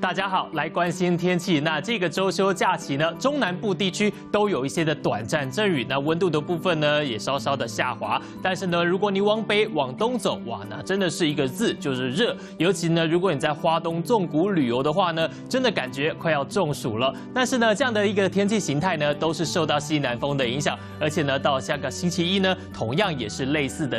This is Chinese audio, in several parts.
大家好，来关心天气。那这个周休假期呢，中南部地区都有一些的短暂阵雨，那温度的部分呢也稍稍的下滑。但是呢，如果你往北往东走，哇，那真的是一个字，就是热。尤其呢，如果你在花东纵谷旅游的话呢，真的感觉快要中暑了。但是呢，这样的一个天气形态呢，都是受到西南风的影响，而且呢，到下个星期一呢，同样也是类似的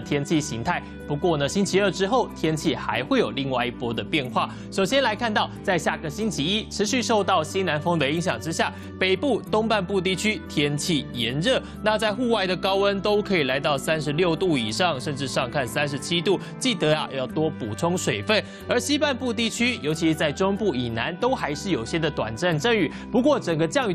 天气形态。不过呢，星期二之后天气还会有另外一波的变化。首先来看到，在下个星期一，持续受到西南风的影响之下，北部、东半部地区天气炎热，那在户外的高温都可以来到三十六度以上，甚至上看三十七度。记得啊，要多补充水分。而西半部地区，尤其是在中部以南，都还是有些的短暂阵雨。不过，整个降雨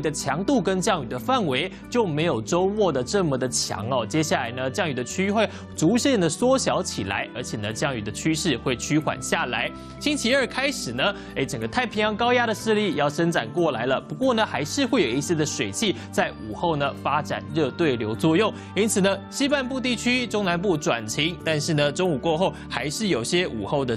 的强度跟降雨的范围就没有周末的这么的强哦。接下来呢，降雨的区域会逐渐的缩小起来，而且呢，降雨的趋势会趋缓下来。星期二开始呢，哎，整个太太平洋高压的势力要伸展过来了。不过呢，还是会有一些的水汽在午后呢发展热对流作用。因此呢，西半部地区、中南部转晴，但是呢，中午过后还是有些午后的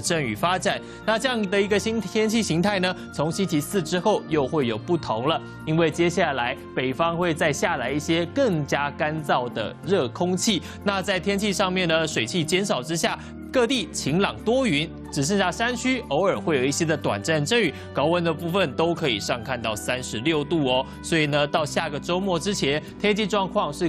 阵雨发展。那这样的一个新天气形态呢，从星期四之后又会有不同了，因为接下来北方会再下来一些更加干燥的热空气。那在天气上面呢，水汽减少之下，各地晴朗多云。只剩下山区偶尔会有一些的短暂阵雨，高温的部分都可以上看到三十六度哦。所以呢，到下个周末之前，天气状况是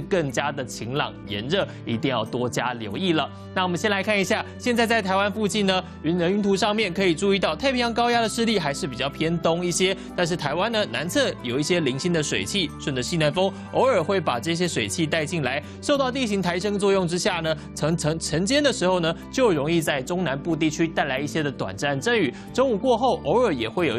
更加的晴朗炎热，一定要多加留意了。那我们先来看一下，现在在台湾附近呢，云的云图上面可以注意到，太平洋高压的势力还是比较偏东一些，但是台湾呢南侧有一些零星的水汽，顺着西南风，偶尔会把这些水汽带进来，受到地形抬升作用之下呢，晨晨晨间的时候呢，就容易在中南部地区带来。一些的短暂阵雨，中午过后偶尔也会有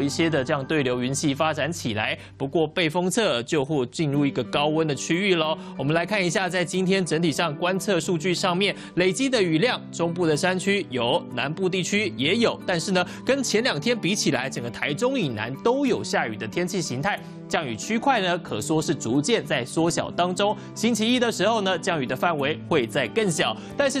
一些的这样对流云系发展起来。不过背风侧就会进入一个高温的区域喽。我们来看一下，在今天整体上观测数据上面累积的雨量，中部的山区有，南部地区也有，但是呢，跟前两天比起来，整个台中以南都有下雨的天气形态。降雨区块呢，可说是逐渐在缩小当中。星期一的时候呢，降雨的范围会在更小，但是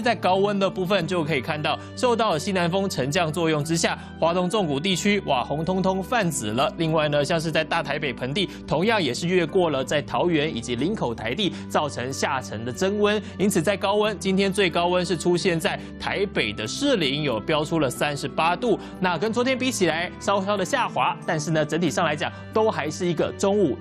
在高温的部分就可以看到，受到西南风沉降作用之下，华东纵谷地区哇红彤彤泛紫了。另外呢，像是在大台北盆地，同样也是越过了在桃园以及林口台地，造成下沉的增温。因此在高温，今天最高温是出现在台北的士林，有标出了三十八度。那跟昨天比起来，稍稍的下滑，但是呢，整体上来讲，都还是一个。中午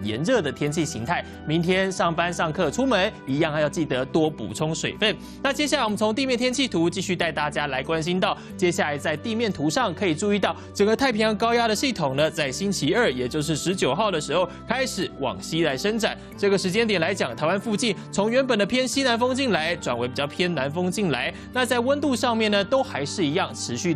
炎热的天气形态，明天上班上课出门一样还要记得多补充水分。那接下来我们从地面天气图继续带大大家来关心到，接下来在地面图上可以注意到，整个太平洋高压的系统呢，在星期二，也就是十九号的时候开始往西来伸展。这个时间点来讲，台湾附近从原本的偏西南风进来，转为比较偏南风进来。那在温度上面呢，都还是一样持续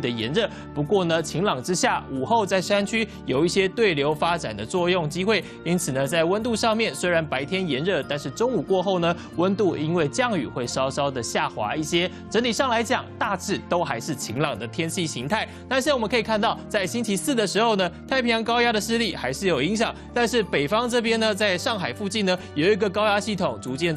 的炎热。不过呢，晴朗之下，午后在山区有一些对流发展的作用机会。因此呢，在温度上面，虽然白天炎热，但是中午过后呢，温度因为降雨会稍稍的下滑一些。整体上来讲，大致都还是晴朗的天气形态。但是我们可以看到，在星期四的时候呢，太平洋高压的势力还是有影响。但是北方这边呢，在上海附近呢，有一个高压系统逐渐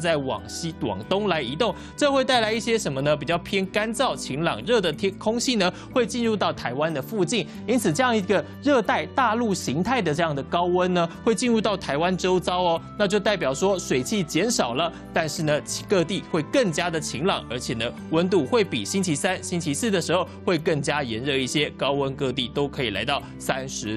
在往西往东来移动，这会带来一些什么呢？比较偏干燥、晴朗、热的天空气呢，会进入到台湾的附近。因此，这样一个热带大陆形态的这样的高温呢，会进。进入到台湾周遭哦，那就代表说水汽减少了，但是呢，各地会更加的晴朗，而且呢，温度会比星期三、星期四的时候会更加炎热一些，高温各地都可以来到三十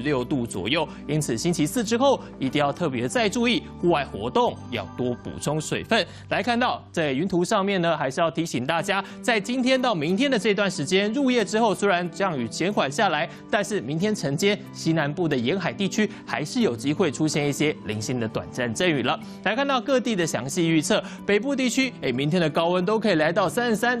六度左右。因此，星期四之后一定要特别再注意户外活动，要多补充水分。来看到在云图上。面呢，还是要提醒大家，在今天到明天的这段时间，入夜之后虽然降雨减缓下来，但是明天晨间西南部的沿海地区还是有机会出现。一些零星的短暂阵雨了。来看到各地的详细预测，北部地区，哎，明天的高温都可以来到三十三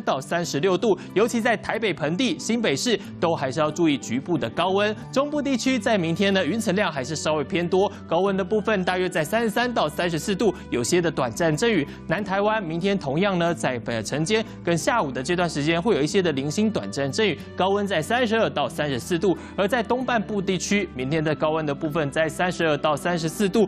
到三十六度，尤其在台北盆地、新北市，都还是要注意局部的高温。中部地区在明天呢，云层量还是稍微偏多，高温的部分大约在三十三到三十四度，有些的短暂阵雨。南台湾明天同样呢，在北晨间跟下午的这段时间，会有一些的零星短暂阵雨，高温在三十二到三十四度。而在东半部地区，明天的高温的部分在三十二到三十。四度，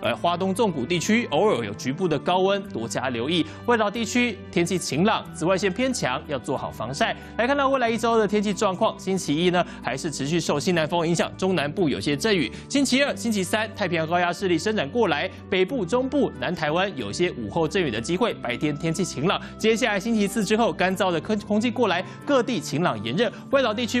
而花东纵谷地区偶尔有局部的高温，多加留意。外岛地区天气晴朗，紫外线偏强，要做好防晒。来看到未来一周的天气状况，星期一呢还是持续受西南风影响，中南部有些阵雨。星期二、星期三，太平洋高压势力伸展过来，北部、中部、南台湾有些午后阵雨的机会，白天天气晴朗。接下来星期四之后，干燥的空空气过来，各地晴朗炎热。外岛地区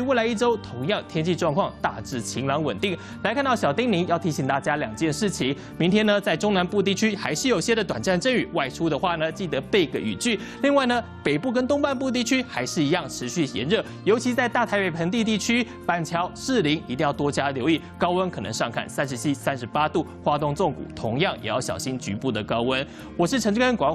未来一周同样天气状况大致晴朗稳定。来看到小丁宁要提醒大家两件事情，明天呢在中南部地区还是有些的短暂阵雨，外出的话呢记得备个雨具。另外呢北部跟东半部地区还是一样持续炎热，尤其在大台北盆地地区、板桥、士林一定要多加留意，高温可能上看三十七、三十八度。花东纵谷同样也要小心局部的高温。我是陈志刚，广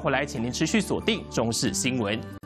回来，请您持续锁定中视新闻。